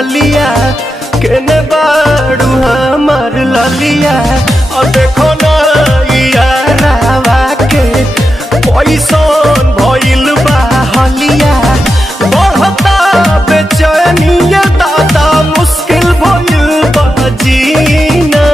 ललिया केने बाड़ू हमार ललिया। और देखो नैया के पैसन भइल बा हलिया। बढ़ता बेचैनिया दादा मुश्किल भइल बा जीना।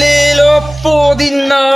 ले लो पुदीना।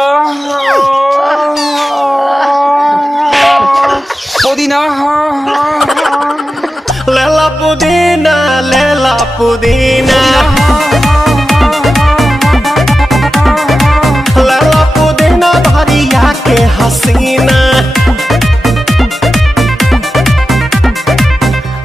पुदीना। हाँ हाँ पुदीना लेला पुदीना। लेला पुदीना भरिया के हसीना।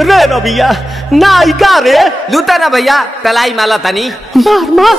रे रबिया नायिका रे? लूटा ना भैया तलाई माला तनी। मार मार।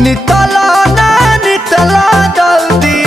नितला ना नितला जल्दी।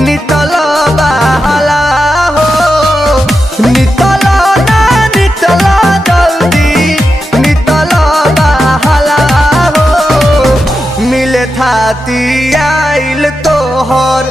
नितला बहला हो। नितला थाती आइल तोहर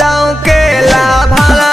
दाँव के लाभला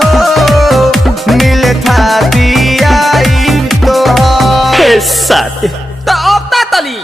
हो। मिले थाती आइल तोहर के साथ। तो अब ता तली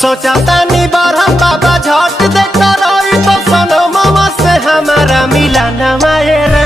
सोचा तानी बरहम बाबा झट देखता रही तो सनो मामा से हमारा मिला न मायरा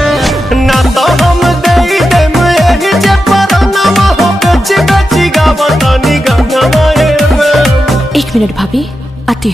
ना तो हम दे देम यही जे पर नामा हो बेची बेची गावतानी गंगा मायरा एक मिनट भाभी। आती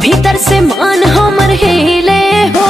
भीतर से मान हमर हिले हो?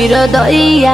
जय निरोदैया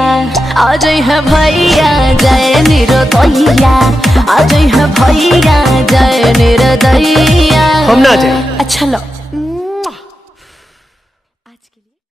आज है भैया जय निरोदैया आज है भैया जय निरोदैया हम ना जाए। अच्छा लो